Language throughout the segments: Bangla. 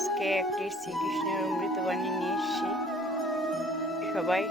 আজকে একটি শ্রীকৃষ্ণের অমৃতবাণী নিয়ে এসেছি। সবাই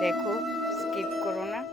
দেখো স্কিপ করো না।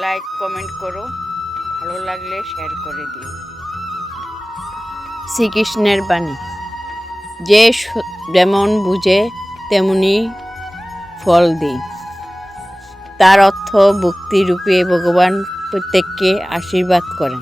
লাইক কমেন্ট করো। ভালো লাগলে শেয়ার করে দিও। শ্রীকৃষ্ণের বাণী। যে যেমন বুঝে, তেমনি ফল দিই। তার অর্থ ভক্তিরূপে ভগবান প্রত্যেককে আশীর্বাদ করেন।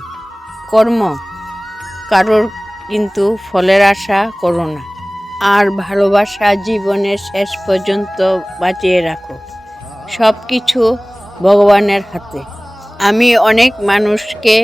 কর্ম। কারোর কিন্তু ফলের আশা করো না। আর ভালোবাসা জীবনের শেষ পর্যন্ত বাঁচিয়ে রাখো। সব কিছু ভগবানের হাতে। আমি অনেক মানুষকে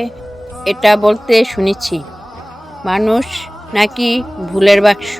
এটা বলতে শুনেছি, মানুষ নাকি ভুলের বাক্স,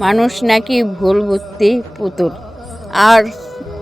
মানুষ নাকি ভুল বুদ্ধি পুতুল। আর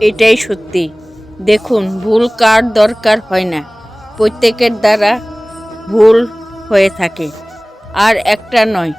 এটাই সত্যি, দেখুন ভুল কার দরকার হয় না, প্রত্যেকের দ্বারা ভুল হয়ে থাকে। আর একটা নয়,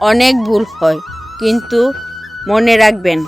অনেক ভুল হয়, কিন্তু মনে রাখবেন,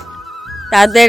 তাদের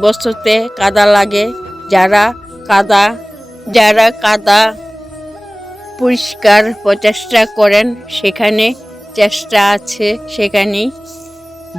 বস্তুতে কাদা লাগে, যারা কাদা যারা কাদা পরিষ্কার প্রচেষ্টা করেন, সেখানে চেষ্টা আছে, সেখানেই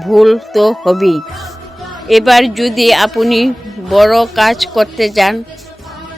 ভুল তো হবেই। এবার যদি আপনি বড় কাজ করতে যান,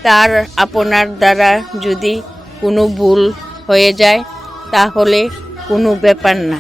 তার আপনার দ্বারা যদি কোনো ভুল হয়ে যায় তাহলে কোনো ব্যাপার না।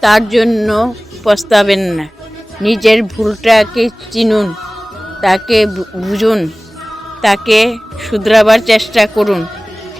তার জন্য পস্তাবেন না। নিজের ভুলটাকে চিনুন, তাকে বুঝুন, তাকে শুধরাবার চেষ্টা করুন।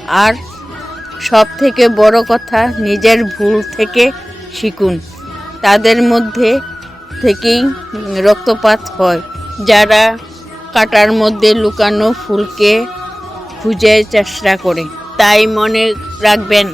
আর সব থেকে বড় কথা, নিজের ভুল থেকে শিখুন। তাদের মধ্যে থেকেই রক্তপাত হয়। যারা কাটার মধ্যে লুকানো ফুলকে খুঁজে চেষ্টা করে, তাই মনে রাখবেন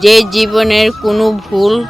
যে জীবনের কোনো ভুল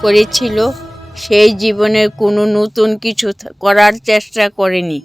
করেছিল সেই জীবনের কোনো নতুন কিছু করার চেষ্টা করেনি।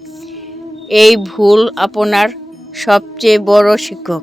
এই ভুল আপনার সবচেয়ে বড় শিক্ষক,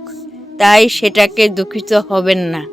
তাই সেটাকে দুঃখিত হবেন না।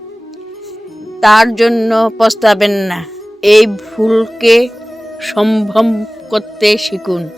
তার জন্য পস্তাবেন না। এই ভুলকে সম্ভব করতে শিখুন।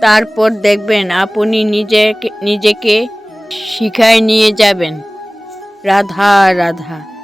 তারপর দেখবেন আপনি নিজেকে নিজেকে শিখায় নিয়ে যাবেন। রাধা রাধা।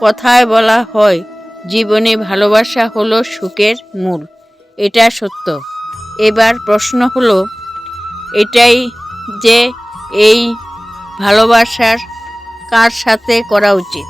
কথায় বলা হয়, জীবনে ভালোবাসা হলো সুখের মূল। এটা সত্য। এবার প্রশ্ন হলো, এটাই যে এই ভালোবাসার কার সাথে করা উচিত?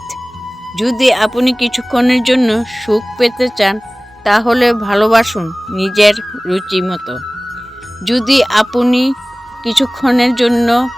যদি আপনি কিছুক্ষণের জন্য সুখ পেতে চান, তাহলে ভালোবাসুন নিজের রুচি মতো। যদি আপনি কিছুক্ষণের জন্য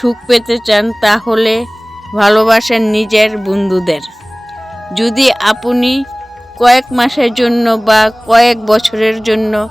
সুখ পেতে চান, তাহলে ভালোবাসেন নিজের বন্ধুদের। যদি আপনি কয়েক মাসের জন্য বা কয়েক বছরের জন্য,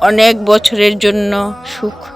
অনেক বছরের জন্য সুখ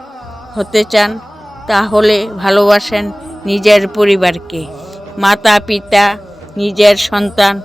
হতে চান, তাহলে ভালোবাসেন নিজের পরিবারকে। মাতা পিতা নিজের সন্তান,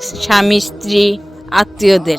স্বামী, স্ত্রী, আত্মীয়দের।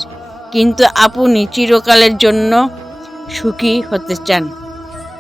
কিন্তু আপনি চিরকালের জন্য সুখী হতে চান।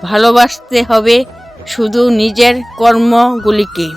ভালোবাসতে হবে শুধু নিজের কর্মগুলিকে।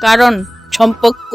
কারণ সম্পর্ক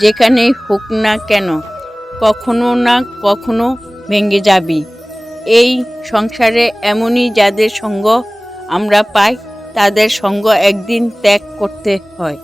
যেখানেই হোক না কেন, কখনো না কখনো ভেঙে যাবি। এই সংসারে এমনই যাদের সঙ্গ আমরা পাই, তাদের সঙ্গ একদিন ত্যাগ করতে হয়।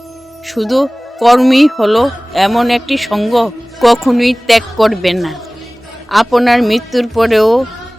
শুধু কর্মই হলো এমন একটি সঙ্গ কখনোই ত্যাগ করবে না। আপনার মৃত্যুর পরেও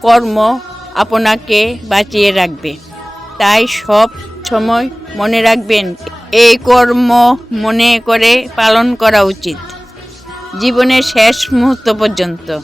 কর্ম আপনাকে বাঁচিয়ে রাখবে। তাই সব সময় মনে রাখবেন এই কর্ম মনে করে পালন করা উচিত। জীবনের শেষ মুহূর্ত পর্যন্ত।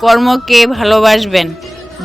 কর্মকে ভালোবাসবেন?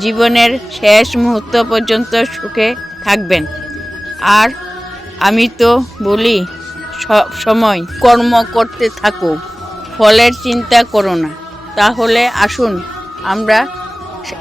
জীবনের শেষ মুহূর্ত পর্যন্ত সুখে থাকবেন। আর আমি তো বলি, সব সময় কর্ম করতে থাকো, ফলের চিন্তা করো না। তাহলে আসুন আমরা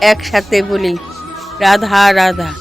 একসাথে বলি, রাধা রাধা।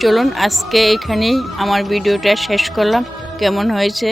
চলুন আজকে এখানেই আমার ভিডিওটা শেষ করলাম। কেমন হয়েছে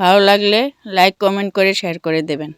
ভালো লাগলে লাইক কমেন্ট করে শেয়ার করে দেবেন।